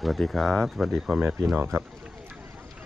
สวัสดีครับสวัสดีพ่อแม่พี่น้องครับ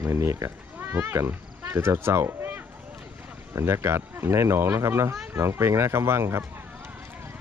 เมื่อนี้ก็พบกันเจ้าเจ้าบรรยากาศในหนองนะครับเนาะหนองเปงนาคำวังครับ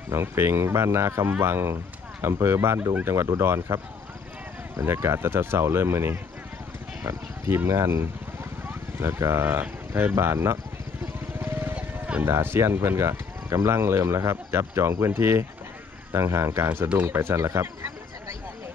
หนองเปงบ้านนาคำวังอำเภอบ้านดุงจังหวัดอุดรครับ บรรยากาศเจ้าเจ้าเลยมื่อนี้ทีมงานแล้วก็ไทยบานเนาะเป็นดาเซียนเพื่อนก็กำลังเริ่มแล้วครับ จับจองพื้นที่ตั้งห่างกลางสะดุ้งไปสั่นแล้วครับ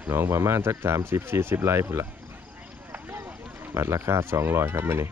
นองประมาณสักสามสิบสี่สิบไร่พุ่นละบัตรราคาสองร้อยครับมื่อนี้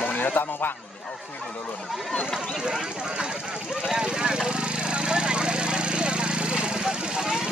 มองนี้แล้วตามว่างๆเอาคุยหมดแล้วหล่น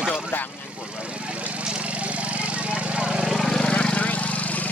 โดนดังยังปวดไว้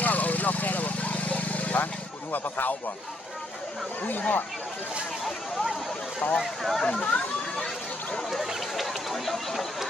ว่าเอาล็อกแค่แล้วบ่ฮะคุณว่าปลาขาวป่ะอุ้ยพ่อตอง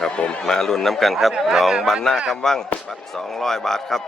ครับผ มมาลุ้นน้ำกันครับหนองบันหน้าคำว่างบัตรสองร้อยบาทครับ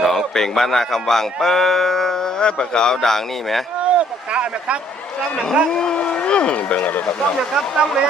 หนองเป่งบ้านหน้าคำว่างเปิดปลาขาวด่างนี่ไหมปากกาอันนะครับต้องนะคอืรับมเบิ่งเอาดูครับต้องนะครับต้องแม่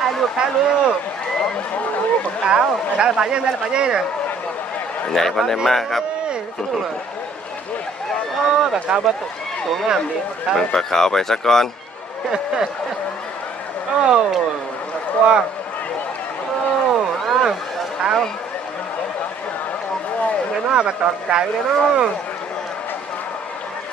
อายุแค่ลูกปากกาใช้ปลาใหญ่ไหมปลาใหญ่น่ะใหญ่พันได้มากครับโอ้ปากกาบ่ตก ตัวงามดีเบิ่งปลาขาวไปสักก่อน โอ้กว่าโอ้อ้าวขาวเลยเนาะมาตอดใจเลยเนาะ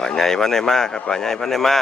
ปลาใหญ่พันได้มากครับปลาใหญ่พันได้มา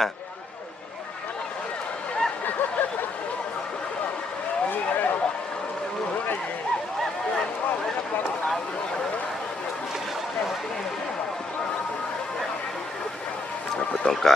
ครับต้องไกล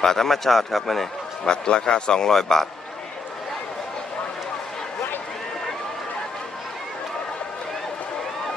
ปลาธรรมชาติครับมันนี่บัตรราคา 200 บาท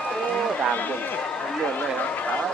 โอ้ด่างบุญเรื่องเลยครับาว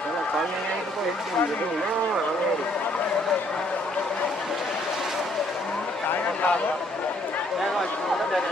แล้วของยังไงก็เห็นดีอยู่เนาะเอาเลยขายกันแล้วแล้วก็เดิน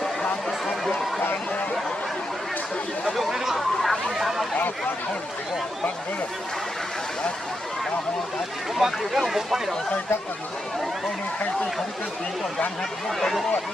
ผมว่าคือเรื่องผมไปหรอกใครจักกัน เขาอยู่ใครที่ของที่สีก่อนยังครับผมไปรู้ว่าให้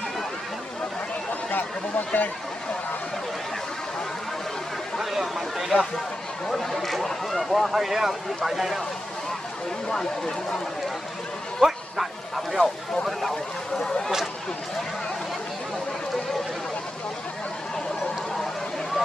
เพราะให้แล้วมีไปได้แล้วเฮ้ยนั่นทำเดียวโอ้ไม่ได้เอา จ้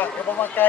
าเขาบอกว่าใจ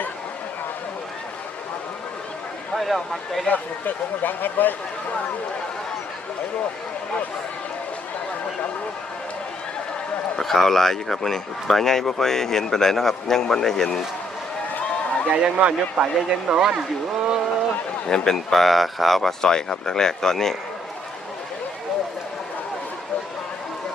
ให้แล้ ปรู้ปลาขาวหลายอยู่ครับมื้อนี้ปลาใหญ่บ่ค่อยเห็นปานใดเนาะครับ ยังบ่ได้เห็นยายยังนอนอยู่ป่ายายยังนอนอยู่เห็นเป็นปลาขาวปลาสอยครับแรกๆตอนนี้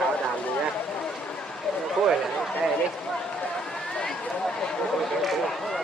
ขาวดำนี่นะกล้วยนะใช่นี่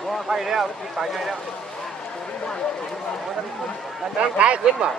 ว่าให้แล้วมีไปไงแล้วต้องขายขึ้นบ่ ง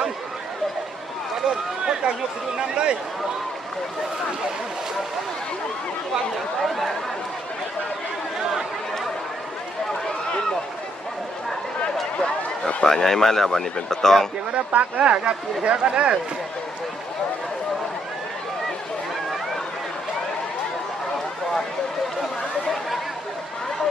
าม กระโดดคนจังยกสิดูนำเลยครับปลาใหญ่มาแล้ววันนี้เป็นปลาตองเกี่ยวก็ได้ปักเด้อครับกินเถอะก็ได้อ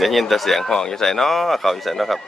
ได้ยินแต่เสียงห้องอยู่ใส่เนาะเขาอยู่ใส่เนาะครับ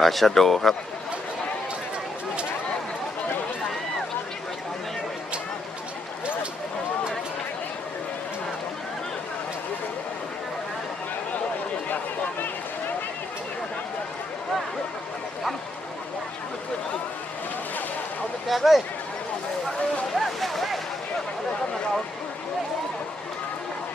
อาชาโดครับ เอาไปแจกเลย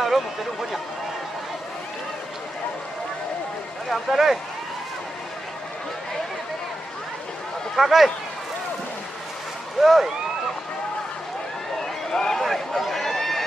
เนี่ยรถผมจะดูคนเนี่ยเอาเลยเอาไปเลยเอาไปคักเลยเฮ้ย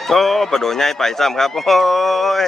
โอ้ประโดดใหญ่ไปซ้ำครับ โอ้ย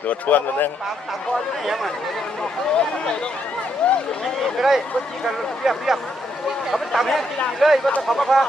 โดดทวนมาเลยตามตามก่อนอยู่ไหนยังไงก็ได้ก็จีกันเรียบเรียบเขาเป็นตามแห้งจีเลยก็จะขอมาพา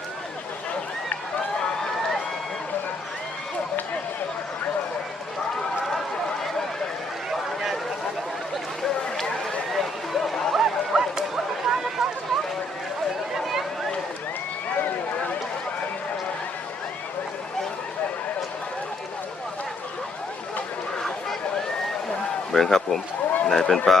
นี่เป็นปลา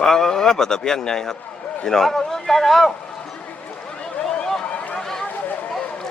ปลาปลาตะเพียนไงครับพี่น้อง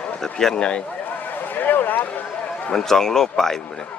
ปลาตะเพียนไงมันสองโลปลายหมดเลย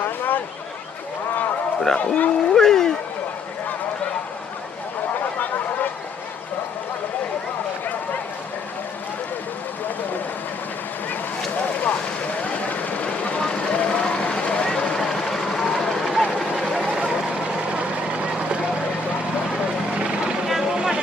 มันนคุณอะ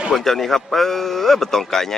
อุ้ยเบิ่งเจ้านี้ครับเปิ้ลบะตองไก่ไง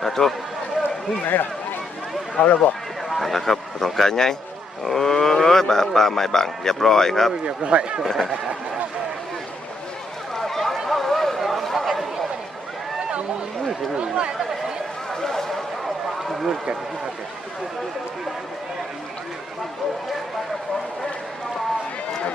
ขอโทษพุ่งไหนล่ะเอาแล้วบอกนั่นแหละครับบะตองไก่ไงโอ้ยปลาปลาไม้บังเรียบร้อยครับเรียบร้อยยืดกันที่เขาเก็บ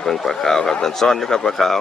เบิ่งปลาขาวครับสันซ่อนด้วยครับปลาขาว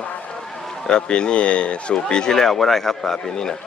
แล้วปีนี้สู่ปีที่แล้วว่าได้ครับป่าปีนี้นะ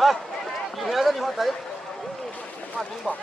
ฮะมีเนื้อก็มีหัวใจหัวจริงบอก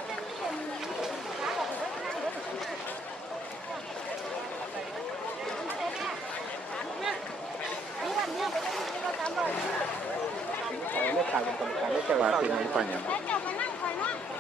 ไม่ขายเป็นกรรมการไม่เจ้าปลาเป็นอะไรปลาอย่าง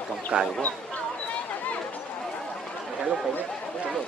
กองไก่วกแค่ลงไปนี่นี่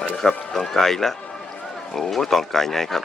อันนี้ครับตองไก่ล้วโอ้ตองไก่ไงครับ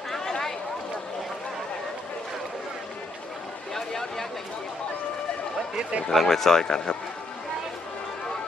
กำลังไปซอยกันครับ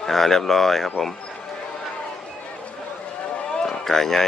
อ่าเรียบร้อยครับผมตองไก่ไง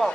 บอก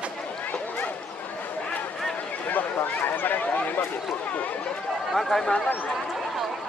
บอกกองขายมาได้แต่เห็นบอกผิดถูกถูก มันใครมานั่น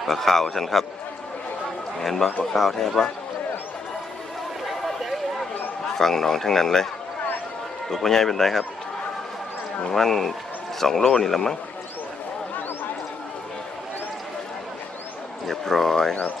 ปลาข้าวฉันครับเห็นปะปลาข้าวแท้ปะฟังหนองทั้งนั้นเลย ตัวพ่อใหญ่เป็นไรครับประมันสองโลนี่ละมั้งเรียบร้อยครับ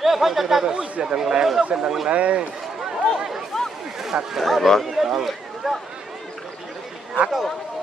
เส้นแรงๆเส้นแรงๆขัดกันได้ปะต้อง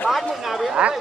บ้านมึงนาเบี้ยอัก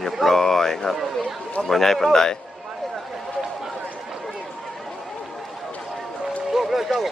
เรียบร้อยครับพ่อใหญ่ป็นไรพวกเลยเจ้าเนี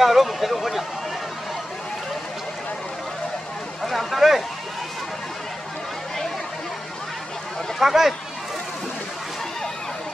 ่ยลูกมึงจะลูกคนเนี่ยทำงานตัวเลย เอาจะพักเลย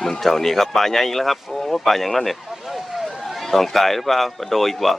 มึงเจ้านี่ครับปลาใหญ่อีกแล้วครับ โอ้ปลาอย่างนั้นเนี่ยต้องกายหรือเปล่าปลาโดอีกว่า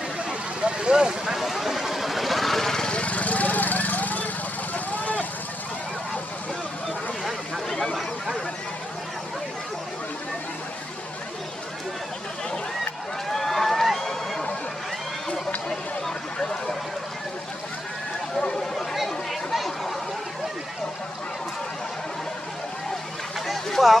ว้าว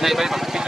ใน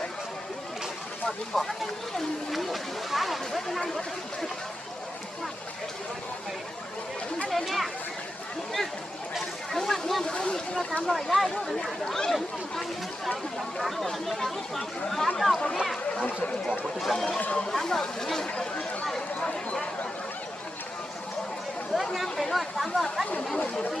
เลิกงานไปรอดสามดอกตั้งอยู่ในหนึ่งปี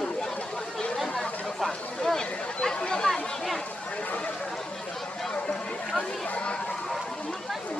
เออไอ้เพื่อนบ้านเนี่ยเอานี่มันก็อยู่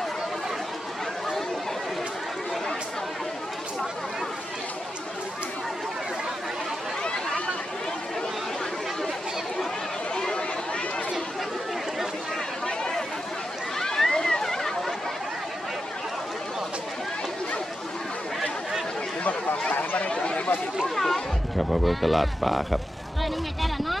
ตลาดปลาครับเออนี่ไงจ้าละเนาะ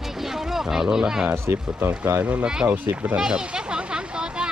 ไปเอียงขาวโลละห้าสิบต้องกายโลละเก้าสิบไปทันครับแค่สองสามตัวจ้า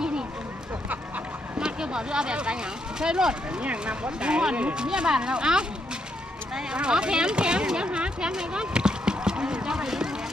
นี่นี่มาเกี่ยวบอกหรือเอาแบบกันหยังเคยรถเนี่ยนำรถได้เนี่ยบ้านเราเอาเอาแถมแถมเดี๋ยวหาแถมให้ก่อน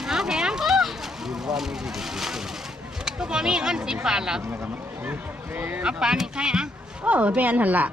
เอาแถมก็พอมีเงินสิบบาทแล้วเอาปลานี่ใครอะ เออแมนหันละ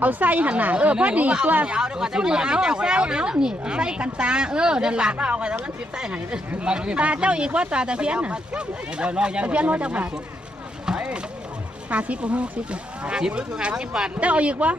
เอาใส่หันหนาเออพอดีตัวเองเอาใส่เอานี่ใส่กันตา เออนั่นละตาเจ้าอีกว่าตาตะเพียนนะเาตะเพียนรอจังหวัดห้าสิบหรืกสิบห้าสิบบาทเจ้าเอาอีกว่า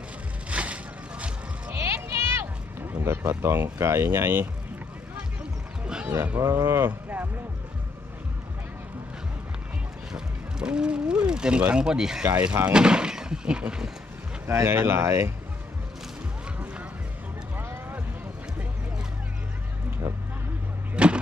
มันไดปลาตองไก่ใหญ่แล้วก็เต็มทังพอดีไก่ทัง ทางใหญ่หลายครับ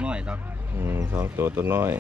น้อยดอกอืมสองตัวตัวน้อย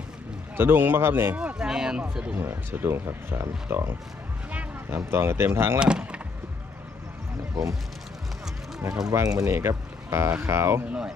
สะดุ้งปะครับนี่แมนสะดุ้งเออสะดุ้งครับสามตองสามตองก็เต็มทั้งแล้วครับผมนะครับว่างมันนี่ครับปลาขาวน้อย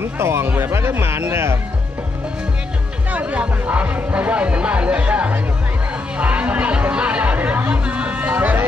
ามตองแบบว่าก็หมันนะครับสา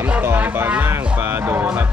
มตองปลาน่างปลาโดครับ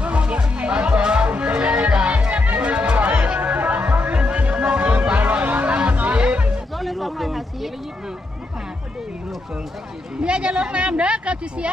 เมียจะลงน้ำเด้อกับสิเสีย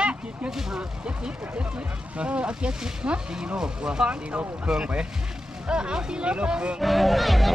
เออเอาเกียร์สิบฮะสี่โลกว่าสี่โลเครื่องไป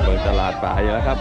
เปิดตลาดปลาอยู่แล้วครับ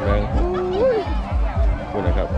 เมืองคุณนะครับ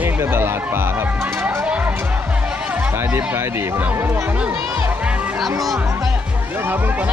นี่คือตลาดปลาครับขายดีขายดีคนักสามโลของใครเดี๋ยวถามเพื่อนก่อน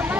งป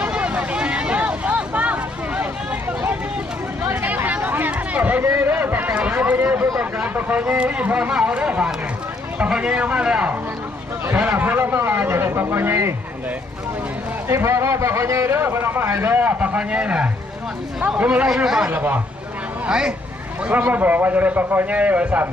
ะคอยเย่เด้อประกาศให้ผู้เย่ผู้ต้องการปะคอยเย่อีพอมาเอาเด้อผ่านเนี่ยปะคอยเยอามาแล้วขณะพวกเรามาอย่าได้ปะคอยเย่อีพอเราปะคอยเย่เด้อพวกเรามาให้เด้อปะคอยเย่น่ะคุณมาเล่าเรื่องบ้านหรอปล่าไอ้เรามาบอกว่าจะได้ปะคอยเย่ไว้สั่น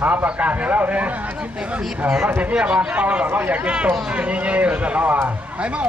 หาประกาศให้เราเนี่ยเออเราจะเมียมาเปล่าหรอเราอยากกินต้มกินเย่ๆไว้สั่นเราอะ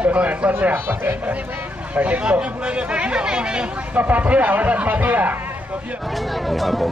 เป็นคนเห็นต้นเนี่ยไปกินต้มก็ปลาเพี้ยไว้สั่นปลาเพี้ยนี่ครับผม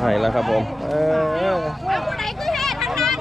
ใช่แล้วครับผมเออผู้ใดคือแท้ทั้งนั้น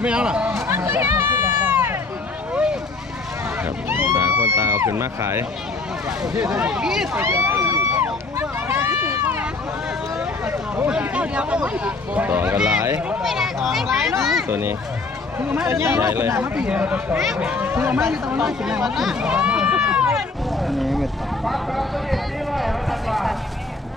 ไม่เอาหรอครับต่างคนต่างเอาขึ้นมาขายต่อกันหลาย ตัวนี้ใหญ่เลยเร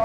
า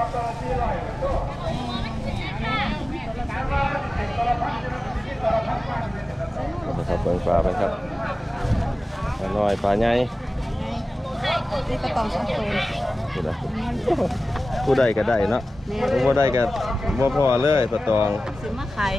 ไปขับเบิงปลาไปครับปลาน้อยปลาใหญ่นี่กระป๋องสองตัวผู้ใดผู้ใดก็ได้เนาะผู้ใดก็บ่พอเลยปลาตองซื้อมาขาย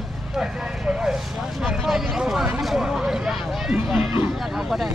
พ่ออยู่ในสวนมันชุบแล้วเอาก็ได้